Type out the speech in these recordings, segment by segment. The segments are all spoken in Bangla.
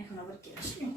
এখন আবার কি আসলো?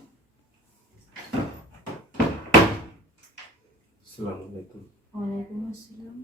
আসসালামু আলাইকুম। ওয়ালাইকুম আসসালাম।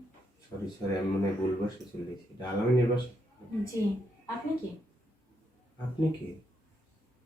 সরি সরি আমি মনে হয় ভুল বাসে চলে গেছি। এটা আলামিনের বাসা জি আপনি কি? আপনি কে?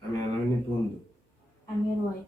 আমি আলামিনের বন্ধু। আমি ওর ওয়াইফ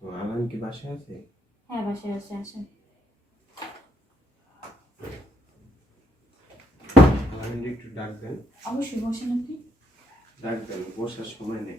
ও আলামিন কি বাসায় আছে? হ্যাঁ বাসায় আছে আসেন। আলামিন একটু ডাক দেন। অবশ্যই বসেন আপনি। ডাক দেন বসার সময় নেই।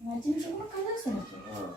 ইমার্জেন্সি কাজ আছে নাকি? হ্যাঁ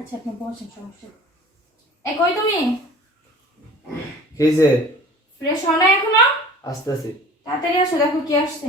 আচ্ছা আপনি বসেন সমস্যা এ কই তুমি? খেয়েছে? ফ্রেশ হও না এখনও? আস্তে আস্তে তাড়াতাড়ি আসো দেখো কি আসছে।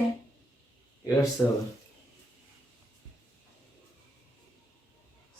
এসছে আবার?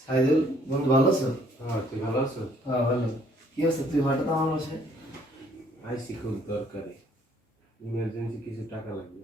সাইদুল বন্ধু ভালো আছো? হ্যাঁ তুই ভালো আছো? হ্যাঁ ভালো। কি আছে তুই হঠাৎ আমার বাসায়? আইসি খুব দরকারি। ইমার্জেন্সি কিছু টাকা লাগবে।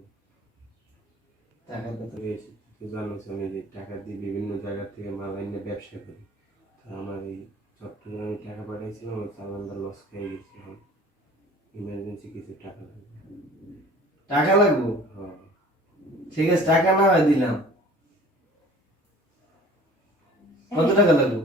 টাকা কত তুই এসে তুই আমি যে টাকা দিয়ে বিভিন্ন জায়গা থেকে মাল আইনে ব্যবসা করি। তা আমার এই চট্টগ্রামে টাকা পাঠাইছিলাম ওই চালানটা লস খেয়ে গেছি এখন। ইমার্জেন্সি কিছু টাকা লাগবে। টাকা লাগবো? হ্যাঁ। ঠিক আছে টাকা না হয় দিলাম। কত টাকা লাগবো?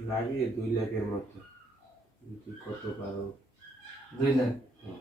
লাগে দুই লাখের মতো। তুই কত পারো? দুই লাখ? হ্যাঁ।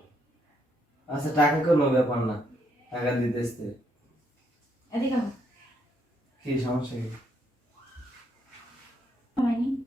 আচ্ছা টাকা কোনো ব্যাপার না। টাকা দিতে আসতে। এদিকে। কি সমস্যা কি?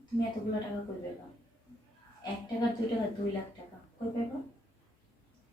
তুমি এতগুলো টাকা কই পেবা? এক টাকা দুই টাকা দুই লাখ টাকা কই পেবা?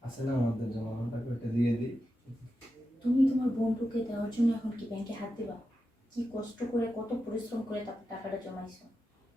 আছে না আমাদের জমানো টাকা ওটা দিয়ে দিই। তুমি তোমার বন্ধুকে দেওয়ার জন্য এখন কি ব্যাংকে হাত দিবা? কি কষ্ট করে কত পরিশ্রম করে টাকাটা জমাইছো?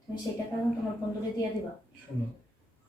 তুমি সেই টাকা এখন তোমার বন্ধুকে দিয়ে দিবা? শোনো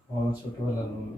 আমার ছোটবেলার বন্ধু।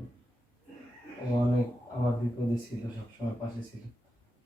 ও অনেক আমার বিপদে ছিল সবসময় পাশে ছিল।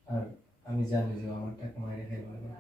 আর আমি জানি যে আমার টাকা মাইরে খাইবে না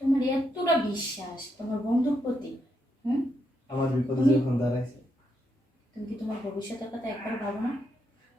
তোমার এতটা বিশ্বাস তোমার বন্ধুর প্রতি হুম? আমার বিপদে যখন দাঁড়াইছে। তুমি কি তোমার ভবিষ্যতের কথা একবার ভাবো না?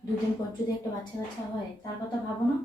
দুদিন পর যদি একটা বাচ্চা কাচ্চা হয় তার কথা ভাবো না?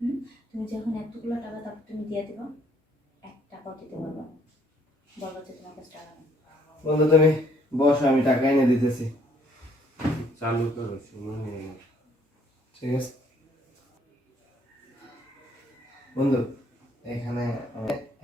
হুম? তুমি যখন এতগুলো টাকা তারপর তুমি দিয়ে দিবা এক টাকাও দিতে পারবে না। বলব যে তোমার কাছে টাকা নেই। বন্ধু তুমি বসো আমি টাকা এনে দিতেছি। চালু করো ঠিক আছে। বন্ধু এখানে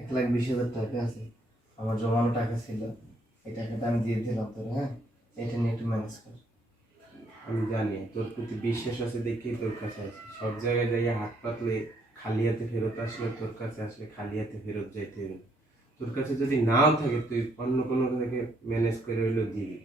এক লাখ বিশ হাজার টাকা আছে। আমার জমানো টাকা ছিল। এই টাকাটা আমি দিয়ে দিলাম তোর হ্যাঁ? এটা নিয়ে একটু ম্যানেজ কর। আমি জানি তোর প্রতি বিশ্বাস আছে দেখেই তোর কাছে আছে। সব জায়গায় যাইয়া হাত পাতলে খালি হাতে ফেরত আসলে তোর কাছে আসলে খালি হাতে ফেরত যাইতে হবে তোর কাছে যদি নাও থাকে তুই অন্য কোনো থেকে ম্যানেজ করে হইলেও দিবি।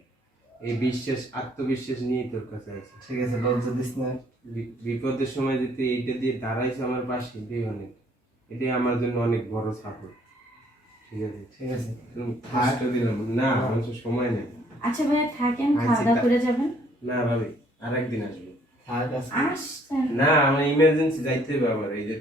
এই বিশ্বাস আত্মবিশ্বাস নিয়েই তোর কাছে আছে। ঠিক আছে লজ্জা দিস না। বিপদের সময় যদি এইটা দিয়ে দাঁড়াইছে আমার পাশে এটাই অনেক। এটাই আমার জন্য অনেক বড় সাপোর্ট। ঠিক আছে? ঠিক আছে। কষ্ট দিলাম না। আমার তো সময় নেই। আচ্ছা ভাইয়া থাকেন আচ্ছা, খাওয়া দাওয়া করে যাবেন? না ভাবি আরেকদিন আসব। থাক আছে আসছেন? না আমার ইমার্জেন্সি যাইতে হবে আবার এই যে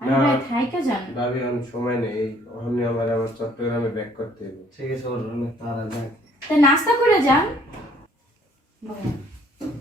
না। ভাই থাইকা যান। ভাবি অনেক সময় নেই। এই অন্য আমার চট্টগ্রামে ব্যাক করতে হবে। ঠিক আছে ওর অনেক তারা যাক। তা নাস্তা করে যান।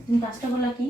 তুমি কাজটা বলা কি?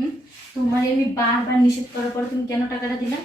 হুম? তোমার আমি বারবার নিষেধ করার পর তুমি কেন টাকাটা দিলে?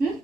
হুম?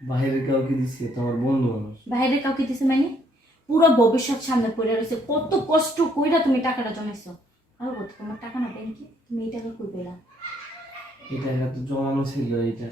বাইরে কাউকে তোমার বন্ধু মানুষ। বাইরে কাউকে দিছে মানে? পুরো ভবিষ্যৎ সামনে পড়ে রয়েছে। কত কষ্ট কইরা তুমি টাকাটা জমাইছো। আর বলতো তোমার টাকা না ব্যাংকে? তুমি এই টাকা কই পেলা? এই টাকা তো জমানো ছিল এইটা।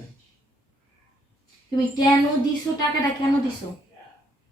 তুমি কেন দিছো? টাকাটা কেন দিছো?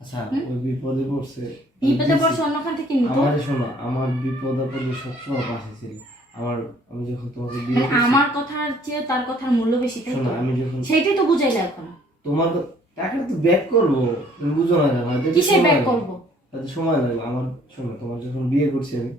আচ্ছা ওই বিপদে পড়ছে। বিপদে পড়ছে অন্যখান থেকে নিতো আমার শোনো আমার বিপদ আপদে সবসময় পাশে ছিল। আমার আমি যখন তোমাকে বিয়ে মানে আমার কথার চেয়ে তার কথার মূল্য বেশি তাই শোনো তো আমি যখন সেইটাই তো বুঝাইলে এখন। তোমার টাকা তো ব্যাক করব তুমি বুঝো না তো সময় ব্যাক। করব? এতে সময় লাগবে আমার শোনো তোমার যখন বিয়ে করছি আমি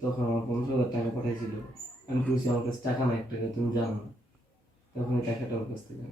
তখন আমার পঞ্চাশ হাজার টাকা পাঠাইছিল। আমি বলছি আমার কাছে টাকা নাই টাকা তুমি জানো না। তখন এই টাকাটা ওর কাছ থেকে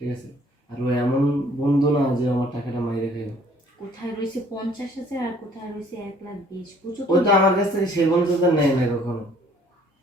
ঠিক আছে? আর ও এমন বন্ধু না যে আমার টাকাটা মাইরে খাইবে। কোথায় রয়েছে পঞ্চাশ হাজার আর কোথায় রয়েছে এক লাখ বিশ? বুঝো তো ওই তো আমার কাছ থেকে সেই বন্ধুটা নেয় না কখনো।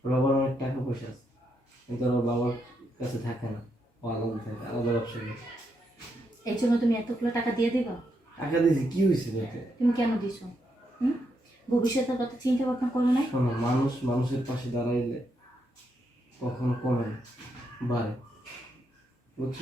বাবার অনেক টাকা পয়সা আছে। কিন্তু ওর বাবার কাছে থাকে না। ও আলাদা থাকে আলাদা ব্যবসা করে। এই জন্য তুমি এতগুলো টাকা দিয়ে দিবা? টাকা দিয়েছি কি হয়েছে তাতে তুমি কেন দিছো? হুম? ভবিষ্যতের কথা চিন্তা ভাবনা করো না শোনো মানুষ মানুষের পাশে দাঁড়াইলে কখনো কমে না বাড়ে। বুঝছ?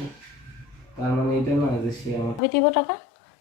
তার মানে এটা না যে সে আমার টাকা?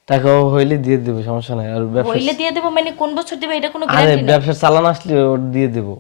টাকা হইলে দিয়ে দেবো সমস্যা নাই। আর ব্যবসা হইলে দিয়ে দেবো মানে কোন বছর দেবে এটা কোনো গ্যারান্টি ব্যবসার চালান আসলে ওর দিয়ে দেবো।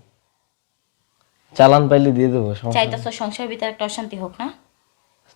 চালান পাইলে দিয়ে দেবো সমস্যা নেই। চাইতেছো সংসারের ভিতরে একটা অশান্তি হোক না?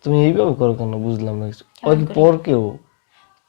তুমি এইভাবে করো কেন? বুঝলাম না কিছু। ওই পর কেউ?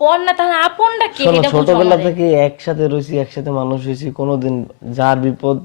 পর না তাহলে আপনটা কে? এটা ছোটবেলা থেকে একসাথে রয়েছি একসাথে মানুষ হয়েছি। কোনোদিন যার বিপদ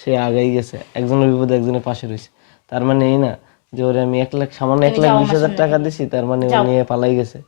সে আগাই গেছে। একজনের বিপদে একজনের পাশে রয়েছে। তার মানে এই না যে ওরে আমি এক লাখ সামান্য এক লাখ বিশ হাজার টাকা দিছি তার মানে ও নিয়ে পালাই গেছে।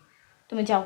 তুমি যাও।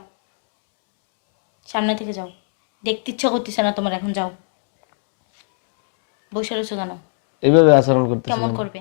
সামনে থেকে যাও। দেখতে ইচ্ছা করতেছে না তোমার এখন যাও। বসে রয়েছো কেন? এইভাবে আচরণ করতেছে কেমন করবে?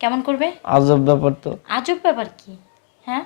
কেমন করবে? আজব ব্যাপার তো। আজব ব্যাপার কি? হ্যাঁ?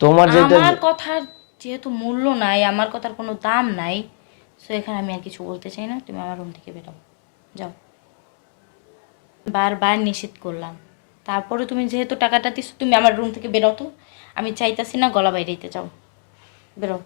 তোমার যেটা আমার কথার যেহেতু মূল্য নাই আমার কথার কোনো দাম নাই সো এখানে আমি আর কিছু বলতে চাই না। তুমি আমার রুম থেকে বেরো যাও। বারবার নিষেধ করলাম। তারপরে তুমি যেহেতু টাকাটা দিছো তুমি আমার রুম থেকে বেরো তো। আমি চাইতাছি না গলা বাইরেতে যাও। বেরো।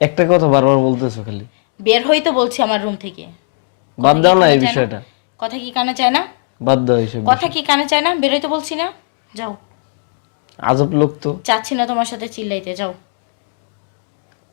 একটা কথা বারবার বলতেছো খালি। বের হইতে বলছি আমার রুম থেকে। বাদ দাও না এই বিষয়টা। কথা কি কানে চায় না? বাদ দাও এইসব কথা কি কানে চায় না? বেরোইতে বলছি না। যাও। আজব লোক তো। চাচ্ছি না তোমার সাথে চিল্লাইতে যাও।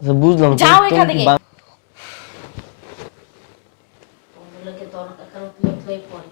আচ্ছা, বুঝলাম। যাও এখান থেকে। বন্ধুলোকে দরদ একার উতলে উতলেই পড়ে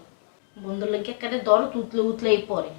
বন্ধুলোকে একারে দরদ উতলে উতলেই পড়ে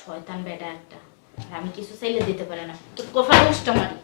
শয়তান বেটা একটা। আমি কিছু চাইলে দিতে পারে না। তো কোফা গোষ্ঠ মারি